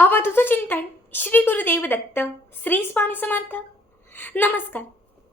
अवधूत चिंतन श्री गुरुदेव दत्त श्री स्वामी समर्थ. नमस्कार.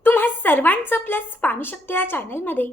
तुम्हा सर्वांचं आपल्या स्वामी शक्ती या चॅनलमध्ये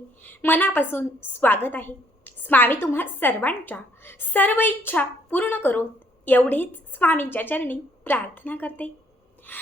मनापासून स्वागत आहे. स्वामी तुम्हा सर्वांच्या सर्व इच्छा पूर्ण करोत एवढीच स्वामींच्या चरणी प्रार्थना करते.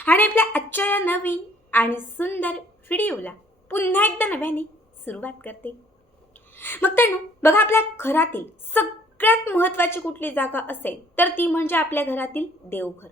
आणि आपल्या आजच्या या नवीन आणि सुंदर व्हिडिओला पुन्हा एकदा नव्याने सुरुवात करते. मग तर बघा आपल्या घरातील सगळ्यात महत्त्वाची कुठली जागा असेल तर ती म्हणजे आपल्या घरातील देवघर.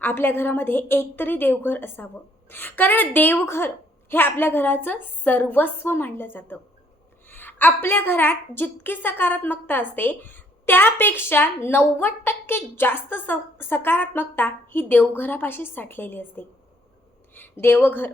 आपल्या घरामध्ये एकतरी देवघर असावं. कारण देवघर हे आपल्या घराचं सर्वस्व मानलं जातं. आपल्या घरात जितकी सकारात्मकता असते त्यापेक्षा नव्वद टक्के जास्त स सकारात्मकता ही देवघरापाशी साठलेली असते. देवघर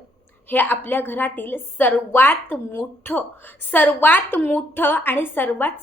हे आपल्या घरातील सर्वात मोठं सर्वात मोठं आणि सर्वात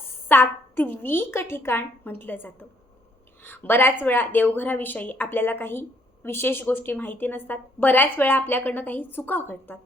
सात्विक ठिकाण म्हटलं जातं. बऱ्याच वेळा देवघराविषयी आपल्याला काही विशेष गोष्टी माहिती नसतात. बऱ्याच वेळा आपल्याकडनं काही चुका घडतात.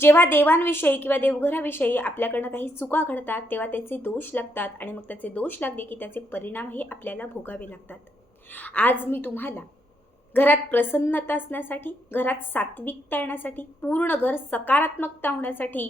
जेव्हा देवांविषयी किंवा देवघराविषयी आपल्याकडनं काही चुका घडतात तेव्हा त्याचे दोष लागतात आणि मग त्याचे दोष लागले की त्याचे परिणामही आपल्याला भोगावे लागतात. आज मी तुम्हाला घरात प्रसन्नता असण्यासाठी घरात सात्विकता येण्यासाठी पूर्ण घर सकारात्मकता होण्यासाठी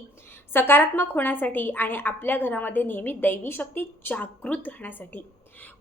सकारात्मक होण्यासाठी आणि आपल्या घरामध्ये नेहमी दैवी शक्ती जागृत राहण्यासाठी.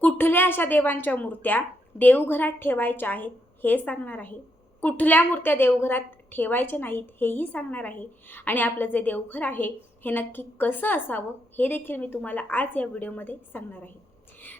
कुठल्या अशा देवांच्या मूर्त्या देवघरात ठेवायच्या आहेत हे सांगणार आहे. कुठल्या मूर्त्या देवघरात ठेवायच्या नाहीत हेही सांगणार आहे. आणि आपलं जे देवघर आहे हे नक्की कसं असावं हे देखील मी तुम्हाला आज या व्हिडिओमध्ये सांगणार आहे.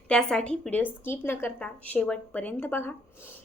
त्यासाठी व्हिडिओ स्किप न करता शेवटपर्यंत बघा.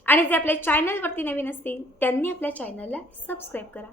आणि जे आपल्या चॅनलवरती नवीन असतील त्यांनी आपल्या चॅनलला सबस्क्राईब करा.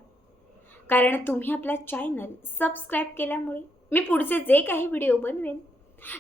कारण तुम्ही आपला चॅनल सबस्क्राईब केल्यामुळे मी पुढचे जे काही व्हिडिओ बनवेन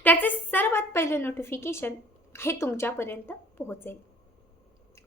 त्याचे सर्वात पहिले नोटिफिकेशन हे तुमच्यापर्यंत पोहोचेल.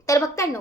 तर भक्तांनो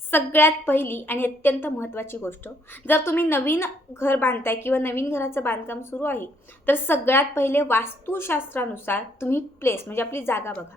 सगळ्यात पहिली आणि अत्यंत महत्त्वाची गोष्ट जर तुम्ही नवीन घर बांधताय किंवा नवीन घराचं बांधकाम सुरू आहे तर सगळ्यात पहिले वास्तुशास्त्रानुसार तुम्ही प्लेस म्हणजे आपली जागा बघा.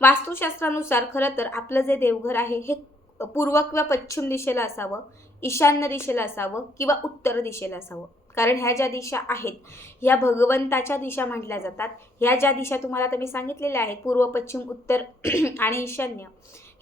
वास्तुशास्त्रानुसार खरं तर आपलं जे देवघर आहे हे पूर्व किंवा पश्चिम दिशेला असावं ईशान्य दिशेला असावं किंवा उत्तर दिशेला असावं. कारण ह्या ज्या दिशा आहेत ह्या भगवंताच्या दिशा म्हटल्या जातात. ह्या ज्या दिशा तुम्हाला आता मी सांगितलेल्या आहेत पूर्व पश्चिम उत्तर आणि ईशान्य.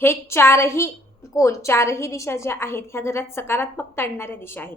हे चारही कोण चारही दिशा ज्या आहेत ह्या घरात सकारात्मक ताणणाऱ्या दिशा आहेत.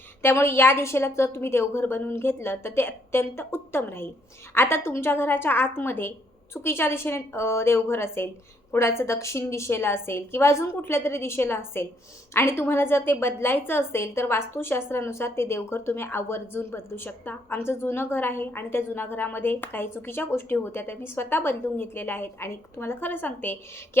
त्यामुळे या दिशेला जर तुम्ही देवघर बनवून घेतलं तर ते अत्यंत उत्तम राहील. आता तुमच्या घराच्या आतमध्ये चुकीच्या दिशेने देवघर असेल कुणाचं दक्षिण दिशेला असेल किंवा अजून कुठल्या तरी दिशेला असेल आणि तुम्हाला जर ते बदलायचं असेल तर वास्तुशास्त्रानुसार ते देवघर तुम्ही आवर्जून बदलू शकता. आमचं जुनं घर आहे आणि त्या जुन्या घरामध्ये काही चुकीच्या गोष्टी होत्या त्या मी स्वतः बदलून घेतलेल्या आहेत. आणि तुम्हाला खरं सांगते की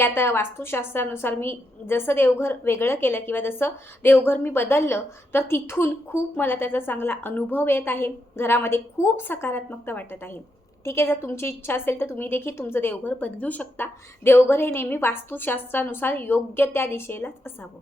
आता वास्तुशास्त्रानुसार मी जसं देवघर वेगळं केलं किंवा जसं देवघर मी बदललं तर तिथून खूप मला त्याचा चांगला अनुभव येत आहे. घरामध्ये खूप सकारात्मकता वाटत आहे. ठीक आहे जर तुमची इच्छा असेल तर तुम्ही देखील तुमचं देवघर बदलू शकता. देवघर हे नेहमी वास्तुशास्त्रानुसार योग्य त्या दिशेलाच असावं.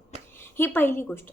ही पहिली गोष्ट.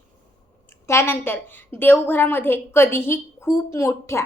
त्यानंतर देवघरामध्ये कधीही खूप मोठ्या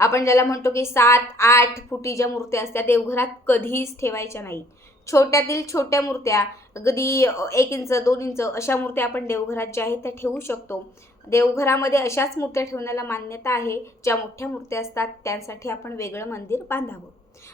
आपण ज्याला म्हणतो की सात आठ फुटी ज्या मूर्त्या असत्या देवघरात कधीच ठेवायच्या नाही. छोट्यातील छोट्या मूर्त्या अगदी एक इंच दोन इंच अशा मूर्त्या आपण देवघरात ज्या आहेत त्या ठेवू शकतो. देवघरामध्ये अशाच मूर्त्या ठेवण्याला मान्यता आहे. ज्या मोठ्या मूर्त्या असतात त्यांसाठी आपण वेगळं मंदिर बांधावं.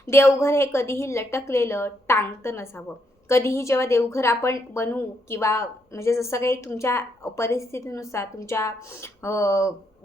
देवघर हे कधीही लटकलेलं टांगतं नसावं. कधीही जेव्हा देवघर आपण बनवू किंवा म्हणजे जसं काही तुमच्या परिस्थितीनुसार तुमच्या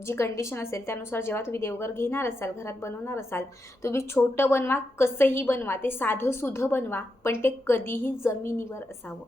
जी कंडिशन असेल त्यानुसार जेव्हा तुम्ही देवघर घेणार असाल घरात बनवणार असाल तुम्ही छोटं बनवा कसंही बनवा ते साधं बनवा पण ते कधीही जमिनीवर असावं.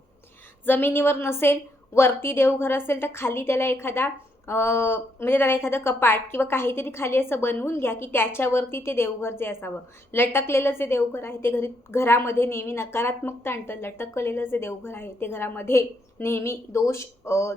जमिनीवर नसेल वरती देवघर असेल तर खाली त्याला एखादा म्हणजे त्याला एखादं कपाट किंवा काहीतरी खाली असं बनवून घ्या की त्याच्यावरती ते देवघर जे असावं. लटकलेलं जे देवघर आहे ते घरी घरामध्ये नेहमी नकारात्मकता आणतं. लटकलेलं जे देवघर आहे ते घरामध्ये नेहमी दोष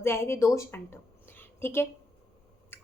जे आहे ते दोष आणतं. ठीक आहे?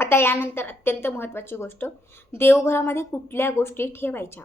आता यानंतर अत्यंत महत्त्वाची गोष्ट. देवघरामध्ये कुठल्या गोष्टी ठेवायच्या?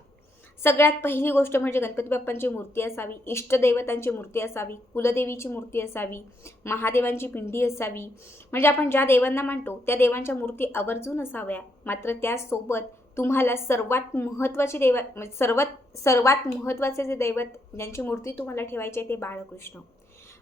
सगळ्यात पहिली गोष्ट म्हणजे गणपती बाप्पांची मूर्ती असावी इष्टदैवतांची मूर्ती असावी कुलदेवीची मूर्ती असावी महादेवांची पिंडी असावी. म्हणजे आपण ज्या देवांना मानतो त्या देवांच्या मूर्ती आवर्जून असाव्या. मात्र त्यासोबत तुम्हाला सर्वात महत्त्वाची देवा म्हणजे सर्वात सर्वात महत्त्वाचे जे दैवत ज्यांची मूर्ती तुम्हाला ठेवायची आहे ते बाळकृष्ण.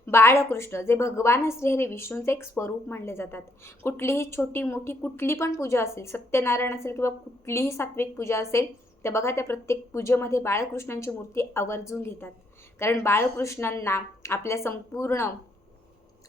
बाळकृष्ण जे भगवान श्रीहरी विष्णूंचे एक स्वरूप मानले जातात. कुठलीही छोटी मोठी कुठली पण पूजा असेल सत्यनारायण असेल किंवा कुठलीही सात्विक पूजा असेल तर बघा त्या प्रत्येक पूजेमध्ये बाळकृष्णांची मूर्ती आवर्जून घेतात. कारण बाळकृष्णांना आपल्या संपूर्ण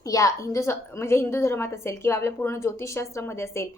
या हिंदू स म्हणजे हिंदू धर्मात असेल किंवा आपल्या पूर्ण ज्योतिषशास्त्रामध्ये असेल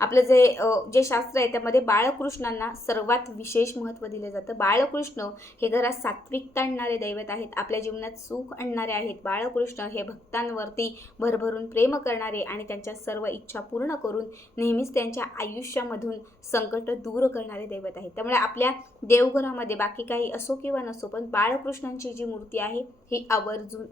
आपलं जे जे शास्त्र आहे त्यामध्ये बाळकृष्णांना सर्वात विशेष महत्त्व दिलं जातं. बाळकृष्ण हे घरात सात्विकता आणणारे दैवत आहेत आपल्या जीवनात सुख आणणारे आहेत. बाळकृष्ण हे भक्तांवरती भरभरून प्रेम करणारे आणि त्यांच्या सर्व इच्छा पूर्ण करून नेहमीच त्यांच्या आयुष्यामधून संकट दूर करणारे दैवत आहेत. त्यामुळे आपल्या देवघरामध्ये बाकी काही असो किंवा नसो पण बाळकृष्णांची जी मूर्ती आहे ही आवर्जून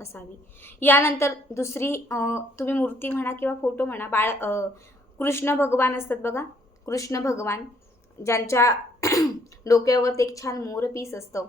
असावी. यानंतर दुसरी दुसरी तुम्ही मूर्ती म्हणा किंवा फोटो म्हणा बाळ कृष्ण भगवान असतात बघा. कृष्ण भगवान ज्यांच्या डोक्यावर एक छान मोरपीस असतं.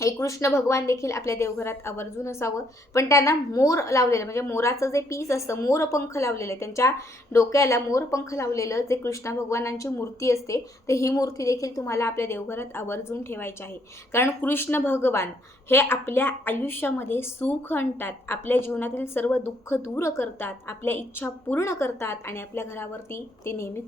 हे कृष्ण भगवान देखील आपल्या देवघरात आवर्जून असावं. पण त्यांना मोर लावलेलं म्हणजे मोराचं जे पीस असतं मोरपंख लावलेलं त्यांच्या डोक्याला मोरपंख लावलेलं जे कृष्ण भगवानांची मूर्ती असते तर ही मूर्ती देखील तुम्हाला आपल्या देवघरात आवर्जून ठेवायची आहे. कारण कृष्ण भगवान हे आपल्या आयुष्यामध्ये सुख आणतात आपल्या जीवनातील सर्व दुःख दूर करतात आपल्या इच्छा पूर्ण करतात आणि आपल्या घरावरती ते नेहमी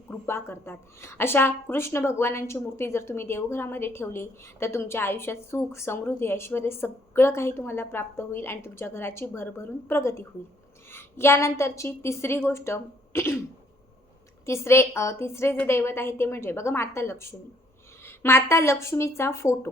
कृपा करतात. अशा कृष्ण भगवानांची मूर्ती जर तुम्ही देवघरामध्ये ठेवली तर तुमच्या आयुष्यात सुख समृद्धी ऐश्वर सगळं काही तुम्हाला प्राप्त होईल आणि तुमच्या घराची भरभरून प्रगती होईल. यानंतरची तिसरी गोष्ट तिसरे तिसरे जे दैवत आहे ते म्हणजे बघा माता लक्ष्मी. माता लक्ष्मीचा फोटो.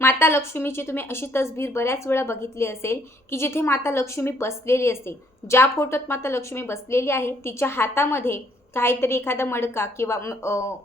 माता लक्ष्मीची तुम्ही अशी तसबीर बऱ्याच वेळा बघितली असेल की जिथे माता लक्ष्मी बसलेली असते. ज्या फोटोत माता लक्ष्मी बसलेली आहे तिच्या हातामध्ये काहीतरी एखादा मडका किंवा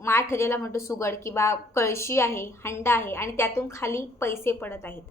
माठ ज्याला म्हणतो सुगड किंवा कळशी आहे हंडा आहे आणि त्यातून खाली पैसे पडत आहेत.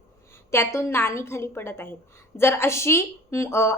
त्यातून नाणी खाली पडत आहेत. जर अशी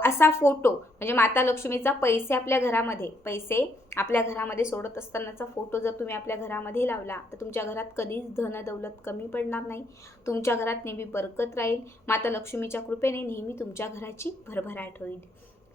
असा फोटो म्हणजे माता लक्ष्मीचा पैसे आपल्या घरामध्ये पैसे आपल्या घरामध्ये सोडत असतानाचा फोटो जर तुम्ही आपल्या घरामध्ये लावला तर तुमच्या घरात कधीच धन दौलत कमी पडणार नाही. तुमच्या घरात नेहमी बरकत राहील. माता लक्ष्मीच्या कृपेने नेहमी तुमच्या घराची भरभराट होईल.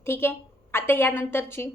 ठीक आहे? आता यानंतरची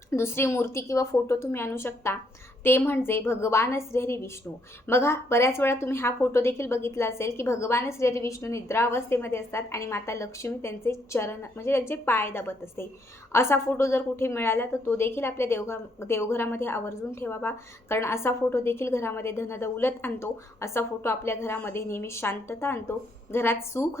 दुसरी मूर्ती किंवा फोटो तुम्ही आणू शकता. ते म्हणजे भगवान श्रीहरी विष्णू. बघा बऱ्याच वेळा तुम्ही हा फोटो देखील बघितला असेल की भगवान श्रीहरी विष्णू निद्रा अवस्थेमध्ये असतात आणि माता लक्ष्मी त्यांचे चरण म्हणजे त्यांचे पाय दाबत असते. असा फोटो जर कुठे मिळाला तर तो देखील आपल्या देवघर देवघरामध्ये आवर्जून ठेवावा. कारण असा फोटो देखील घरामध्ये धनदौलत आणतो. असा फोटो आपल्या घरामध्ये नेहमी शांतता आणतो. घरात सुख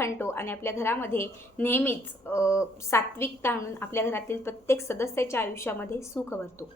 आणतो आणि आपल्या घरामध्ये नेहमीच सात्विकता आणून आपल्या घरातील प्रत्येक सदस्याच्या आयुष्यामध्ये सुख भरतो.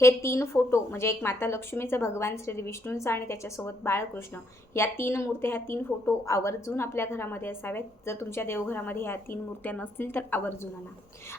हे तीन फोटो म्हणजे एक माता लक्ष्मीचं भगवान श्री विष्णूंचा आणि त्याच्यासोबत बाळकृष्ण या तीन मूर्त्या ह्या तीन फोटो आवर्जून आपल्या घरामध्ये असाव्यात जर तुमच्या देवघरामध्ये ह्या तीन मूर्त्या नसतील तर आवर्जून आणा.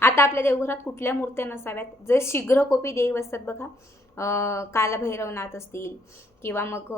आता आपल्या देवघरात कुठल्या मूर्त्या नसाव्यात? जे शीघ्रकोपी देव असतात बघा कालभैरवनाथ असतील किंवा मग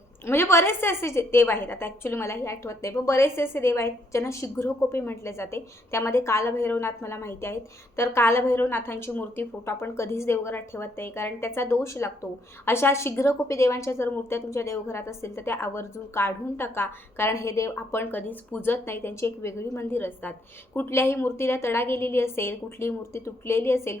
म्हणजे बरेचसे असे जे देव आहेत आता ॲक्च्युली मला हे आठवत नाही पण बरेचसे असे देव आहेत ज्यांना शीघ्रकोपी म्हटले जाते. त्यामध्ये कालभैरवनाथ मला माहिती आहेत. तर कालभैरवनाथांची मूर्ती फोटो आपण कधीच देवघरात ठेवत नाही कारण त्याचा दोष लागतो. अशा शीघ्रकोपी देवांच्या जर मूर्त्या तुमच्या देवघरात असतील तर त्या आवर्जून काढून टाका कारण हे देव आपण कधीच पूजत नाही त्यांची एक वेगळी मंदिर असतात. कुठल्याही मूर्तीला तडा गेलेली असेल कुठलीही मूर्ती तुटलेली असेल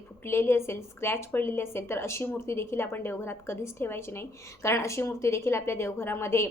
फुटलेली असेल स्क्रॅच पडलेली असेल तर अशी मूर्ती देखील आपण देवघरात कधीच ठेवायची नाही. कारण अशी मूर्ती देखील आपल्या देवघरात घरामध्ये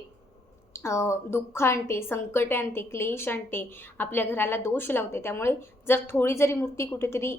दुःख आणते संकट आणते क्लेश आणते आपल्या घराला दोष लावते. त्यामुळे जर थोडी जरी मूर्ती कुठेतरी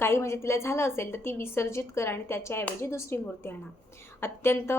काही म्हणजे तिला झालं असेल तर ती विसर्जित करा आणि त्याच्याऐवजी दुसरी मूर्ती आणा. अत्यंत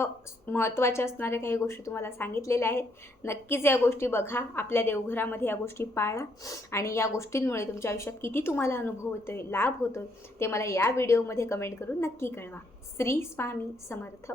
महत्त्वाच्या असणाऱ्या काही गोष्टी तुम्हाला सांगितलेल्या आहेत. नक्कीच या गोष्टी बघा. आपल्या देवघरामध्ये या गोष्टी पाळा आणि या गोष्टींमुळे तुमच्या आयुष्यात किती तुम्हाला अनुभव होतोय लाभ होतोय ते मला या व्हिडिओमध्ये कमेंट करून नक्की कळवा. श्री स्वामी समर्थ.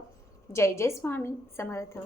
जय जय स्वामी समर्थ.